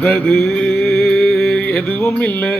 ஆகாதது எதுவும் இல்லை.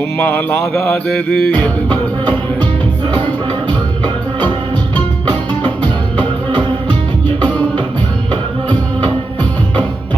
உம்மால் ஆகாதது எதுவும்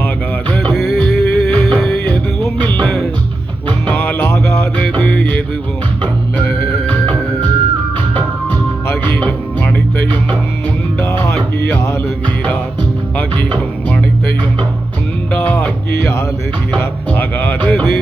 ஆகாதது எதுவும் இல்லை. உம்மால் ஆகாதது எதுவும் இல்லை. அகிலும் அனைத்தையும் உண்டாக்கி ஆளுகிறார். அகிலும் அனைத்தையும் ஆக்கி ஆளுகிறார். ஆகாதது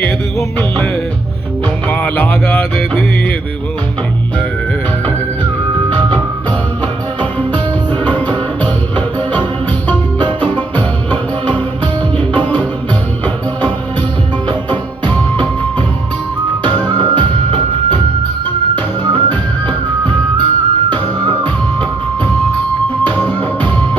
எதுவும் இல்லை. உம்மால் ஆகாதது எதுவும் இல்லை.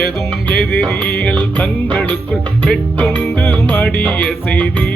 தொடங்கியதும் எதிரிகள் தங்களுக்குள் பெட்டுண்டு மடிய செய்தி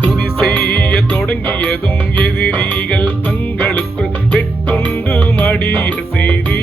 துதி செய்ய தொடங்கியதும் எதிரிகள் தங்களுக்குள் பெட்டுண்டு மடிய செய்தி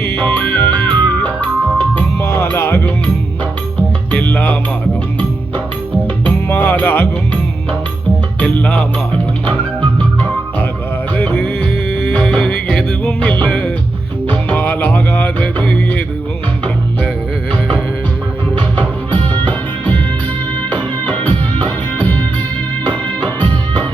உம்மாலாகும் எல்லாமாகும். உம்மாலாகும் எல்லாமாகும்.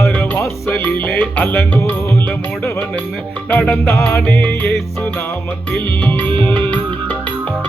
அலங்கார வாசலிலே அலங்கோல முடவனன்னு நடந்தானே இயேசு நாமத்தில்.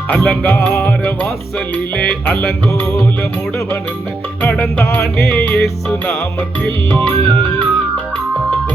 அலங்கார வாசலிலே அலங்கோல முடவனன்னு நடந்தானே இயேசு நாமத்தில்.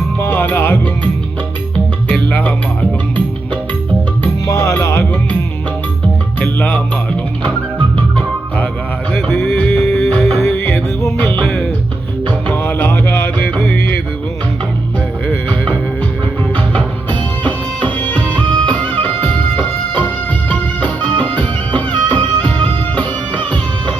உம்மாலாகும் எல்லாமாகும்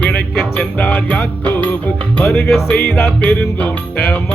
பிழைக்க சென்றார் யாக்கோபு. வருக செய்தார் பெருங்கூட்டமாய்.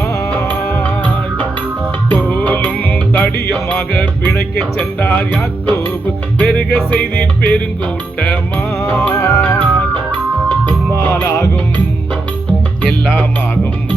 கோலும் தடியமாக பிழைக்க சென்றார் யாக்கோபு. பெருக செய்தீர் பெருங்கூட்டமாய். உம்மாலாகும் எல்லாமாகும்.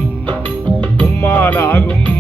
உம்மாலாகும்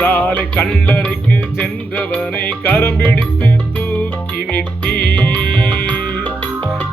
கண்டதாலே கல்லறைக்கு சென்றவனை கரம் பிடித்து தூக்கிவிட்டி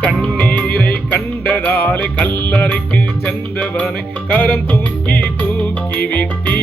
கண்ணீரை கண்டதாலே கல்லறைக்கு சென்றவனை கரம் தூக்கி தூக்கிவிட்டி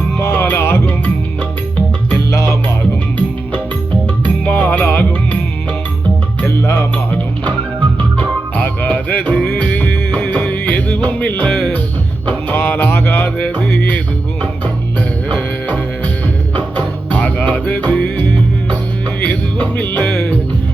உம்மாலாகும் எல்லாமாகும் உம்மாலாகும் எல்லாமாகும். ஆகாதது எதுவும் இல்லை. உம்மால் ஆகாதது எதுவும் இல்லை. ஆகாதது எதுவும் இல்லை.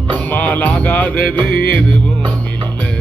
உம்மால் ஆகாதது எதுவும் இல்லை.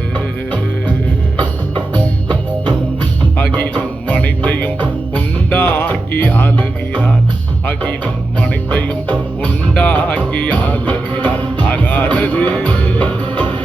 அகிலும் அனைத்தையும் உண்டாக்கி ஆளுகிறார். அகிலும் அனைத்தையும் உண்டாக்கி ஆளுகிறார். ஆகாதது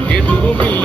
எதுவும் இல்லை.